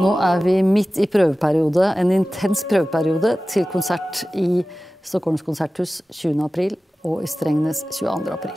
Nå er vi midt i prøveperiode, en intens prøveperiode til konsert i Stockholms konserthus 20. april og i Strengnes 22. april.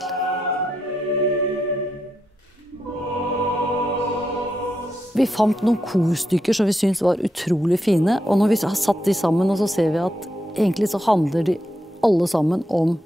Vi fant noen korstykker som vi syntes var utrolig fine. Og når vi har satt de sammen, så ser vi at egentlig så handler de alle sammen om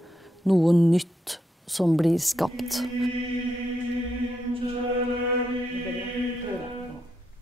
noe nytt som blir skapt.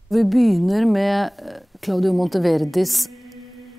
Vi begynner med Claudio Monteverdis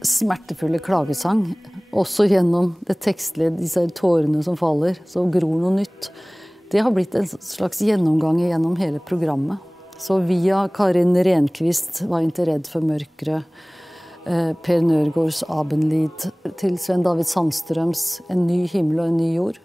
smertefulle klagesang. Også gjennom det tekstlige, disse tårene som faller, så gror noe nytt. Det har blitt en slags gjennomgang gjennom hele programmet. Så via Karin Renkvist var ikke redd for mørket, Per Nørgaards Abenlid, til Sven David Sandstrøms 'En ny himmel og en ny jord'.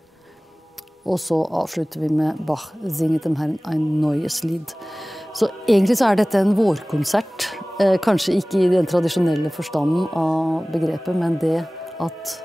Og så avslutter vi med Bach 'Singet dem Herren ein neues Lied'. Så egentlig så er dette en vårkonsert. Kanskje ikke i den tradisjonelle forstanden av begrepet, men det at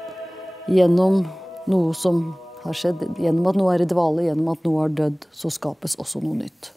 gjennom noe som har skjedd, gjennom at noe er i dvale, gjennom at noe har dødd, så skapes også noe nytt.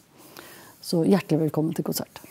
Så hjertelig velkommen til konsert.